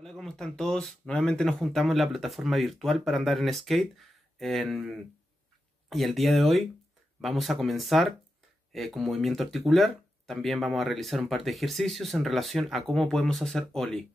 Hola, ¿cómo están todos? Nuevamente nos juntamos en la plataforma virtual para andar en skate. Y el día de hoy vamos a comenzar eh, con movimiento articular. También vamos a realizar un par de ejercicios en relación a cómo podemos hacer ollie.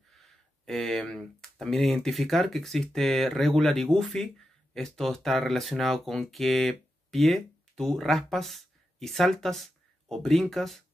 Em, también identificar que existe regular y goofy. Esto está relacionado con qué pie tú raspas y saltas o brincas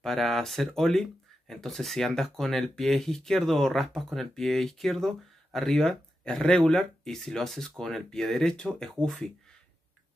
para hacer ollie. Entonces si andas con el pie izquierdo o raspas con el pie izquierdo, arriba es regular y si lo haces con el pie derecho es goofy.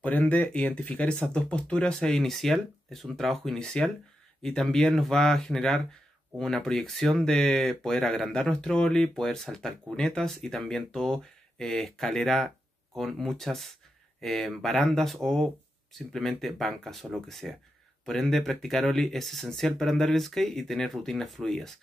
Por ende, identificar esas dos posturas es inicial, es un trabajo inicial y también nos va a generar una proyección de poder agrandar nuestro ollie, poder saltar cunetas y también todo eh, escalera con muchas eh, barandas o simplemente bancas o lo que sea. Por ende, practicar Oli es esencial para andar el skate y tener rutinas fluidas.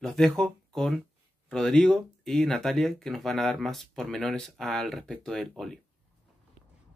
Los dejo con Rodrigo y Natalia que nos van a dar más pormenores al respecto del Oli.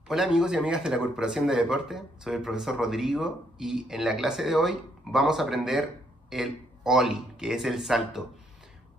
Hola amigos y amigas de la Corporación de Deporte, soy el profesor Rodrigo y en la clase de hoy vamos a aprender el Oli, que es el salto.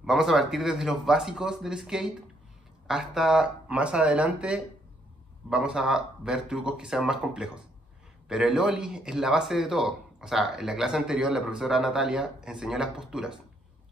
Vamos a partir desde los básicos del skate hasta más adelante vamos a ver trucos que sean más complejos. Pero el Oli es la base de todo. O sea, en la clase anterior la profesora Natalia enseñó las posturas.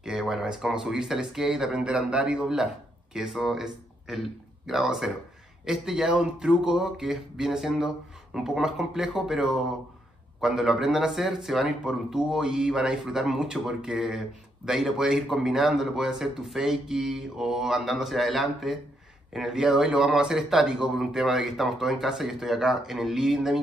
Que bueno, es como subirse al skate, aprender a andar y doblar. Que eso es el grado cero. Este ya es un truco que viene siendo un poco más complejo, pero cuando lo aprendan a hacer se van a ir por un tubo y van a disfrutar mucho porque de ahí lo puedes ir combinando, lo puedes hacer tu fakey o andando hacia adelante. En el día de hoy lo vamos a hacer estático por un tema de que estamos todos en casa, yo estoy acá en el living de mi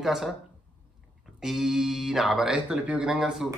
casa y nada, para esto les pido que tengan su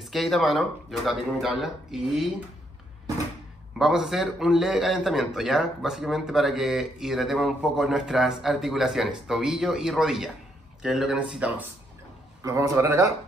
skate a mano, yo acá tengo mi tabla, y vamos a hacer un leve calentamiento, ¿ya? Básicamente para que hidratemos un poco nuestras articulaciones, tobillo y rodilla, que es lo que necesitamos. Nos vamos a parar acá.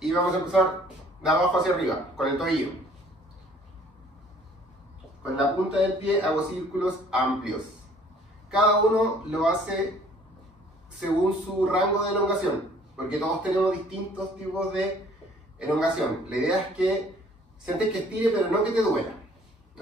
Y vamos a empezar de abajo hacia arriba, con el tobillo. Con la punta del pie hago círculos amplios. Cada uno lo hace según su rango de elongación, porque todos tenemos distintos tipos de elongación. La idea es que sientes que estire, pero no que te duela.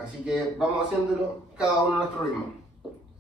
Así que vamos haciéndolo cada uno a nuestro ritmo.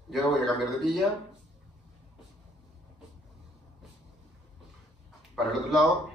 Yo voy a cambiar de pilla. Para el otro lado.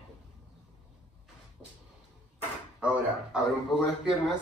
Ahora, abre un poco las piernas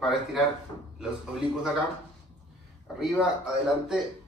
para estirar los oblicuos de acá. Arriba, adelante,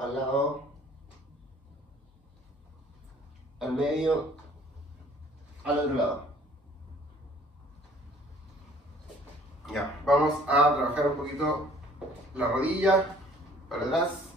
al lado, al medio, al otro lado. Ya, vamos a trabajar un poquito la rodilla para atrás,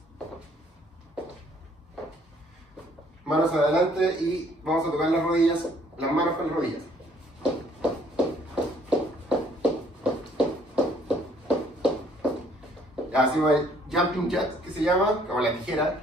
manos adelante y vamos a tocar las rodillas, las manos con las rodillas. Hacemos el jumping jack que se llama, como la tijera.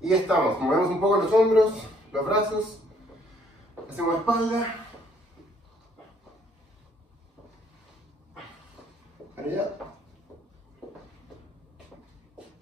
Y estamos, movemos un poco los hombros, los brazos, hacemos espalda. Allá.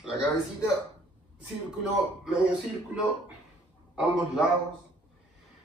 La cabecita, círculo, medio círculo, ambos lados.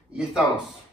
Y estamos.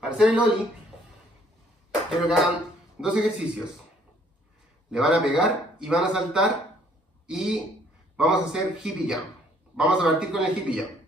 Para hacer el Oli, quiero que hagan dos ejercicios. Le van a pegar y van a saltar y vamos a hacer hippie jump. Vamos a partir con el hippie jump.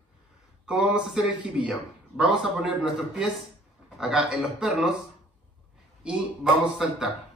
¿Cómo vamos a hacer el hippie jump? Vamos a poner nuestros pies acá en los pernos y vamos a saltar.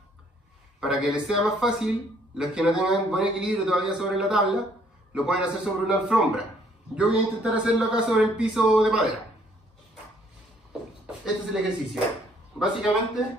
Para que les sea más fácil, los que no tengan buen equilibrio todavía sobre la tabla, lo pueden hacer sobre una alfombra. Yo voy a intentar hacerlo acá sobre el piso de madera. Este es el ejercicio. Básicamente,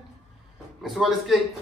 me subo al skate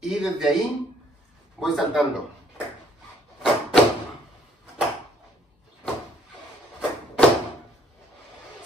y desde ahí voy saltando.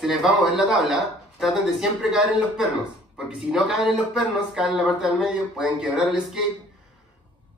Si les va a mover la tabla, traten de siempre caer en los pernos, porque si no caen en los pernos, caen en la parte del medio, pueden quebrar el skate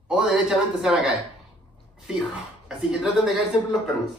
o derechamente se van a caer. Fijo. Así que traten de caer siempre los pernos.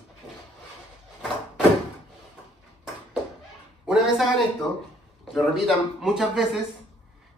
Una vez hagan esto, lo repitan muchas veces,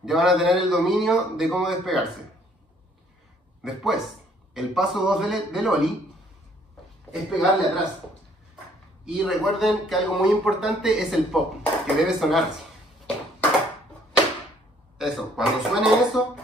ya van a tener el dominio de cómo despegarse. Después, el paso 2 del, del Oli es pegarle atrás. Y recuerden que algo muy importante es el pop, que debe sonar. Eso, cuando suene eso,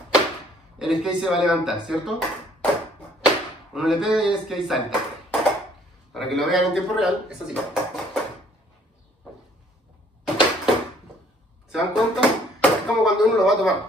el skate se va a levantar, ¿cierto? Uno le pega y el skate salta. Para que lo vean en tiempo real, es así. ¿Se dan cuenta? Es como cuando uno lo va a tomar.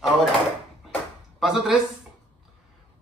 Ahora, paso 3,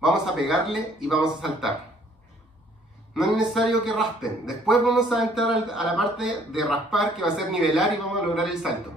vamos a pegarle y vamos a saltar. No es necesario que raspen. Después vamos a entrar a la parte de raspar que va a ser nivelar y vamos a lograr el salto.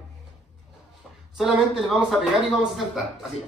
Solamente le vamos a pegar y vamos a saltar. Así.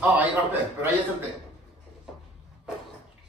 Oh, ahí raspé, pero ahí salté.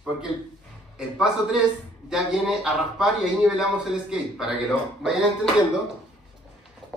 Porque el, el paso 3 ya viene a raspar y ahí nivelamos el skate. Para que lo vayan entendiendo,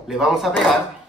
le vamos a pegar,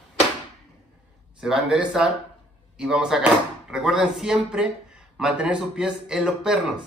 se va a enderezar y vamos a caer. Recuerden siempre mantener sus pies en los pernos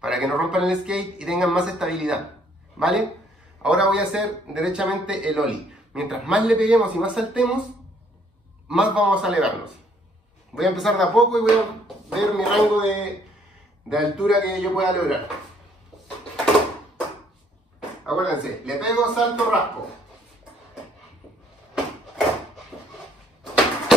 para que no rompan el skate y tengan más estabilidad. ¿Vale? Ahora voy a hacer derechamente el ollie. Mientras más le peguemos y más saltemos, más vamos a elevarnos. Voy a empezar de a poco y voy a ver mi rango de, de altura que yo pueda lograr. Acuérdense, le pego, salto, raspo.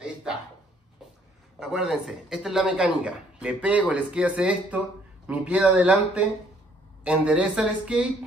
Ahí está. Acuérdense, esta es la mecánica. Le pego, el skate hace esto, mi pie de adelante endereza el skate,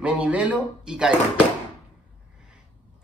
me nivelo y caigo.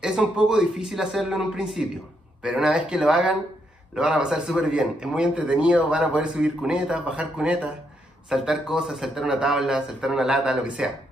Es un poco difícil hacerlo en un principio, pero una vez que lo hagan, lo van a pasar súper bien. Es muy entretenido, van a poder subir cunetas, bajar cunetas, saltar cosas, saltar una tabla, saltar una lata, lo que sea.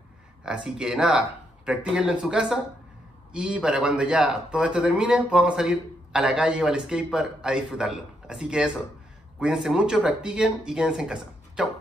Así que nada, practíquenlo en su casa y para cuando ya todo esto termine, podamos salir a la calle o al skatepark a disfrutarlo. Así que eso, cuídense mucho, practiquen y quédense en casa. Chao.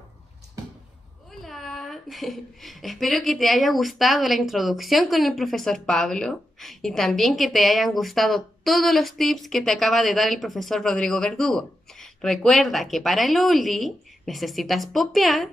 Hola, espero que te haya gustado la introducción con el profesor Pablo y también que te hayan gustado todos los tips que te acaba de dar el profesor Rodrigo Verdugo. Recuerda que para el Oli necesitas popear,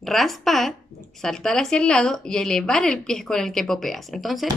raspar, saltar hacia el lado y elevar el pie con el que popeas. Entonces,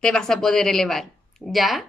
te vas a poder elevar, ¿ya?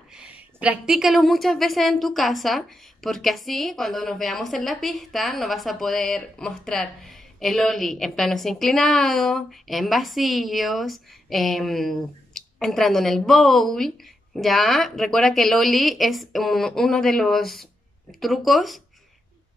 Practícalo muchas veces en tu casa, porque así cuando nos veamos en la pista nos vas a poder mostrar el Oli en planos inclinados, en vacíos, em, entrando en el bowl, ¿ya? Recuerda que el Oli es un- uno de los trucos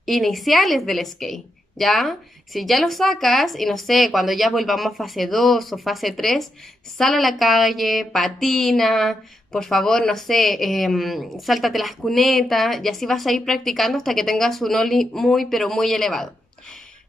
iniciales del skate, ¿ya? Si ya lo sacas y no sé, cuando ya volvamos a fase 2 o fase 3, sal a la calle, patina, por favor, no sé, em, sáltate las cunetas y así vas a ir practicando hasta que tengas un Oli muy, pero muy elevado.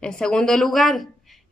En segundo lugar,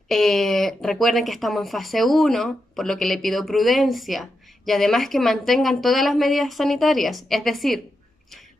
eh, recuerden que estamos en fase 1, por lo que le pido prudencia y además que mantengan todas las medidas sanitarias, es decir,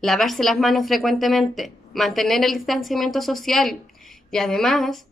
lavarse las manos frecuentemente, mantener el distanciamiento social y además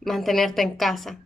mantenerte en casa.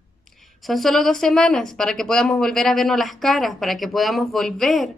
Son solo dos semanas para que podamos volver a vernos las caras, para que podamos volver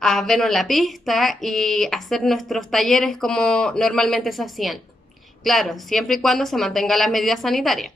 a vernos la pista y hacer nuestros talleres como normalmente se hacían. Claro, siempre y cuando se mantenga las medidas sanitarias.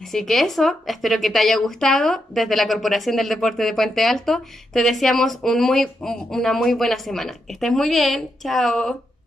Así que eso, espero que te haya gustado. Desde la Corporación del Deporte de Puente Alto, te deseamos una muy buena semana. Que estés muy bien. Chao.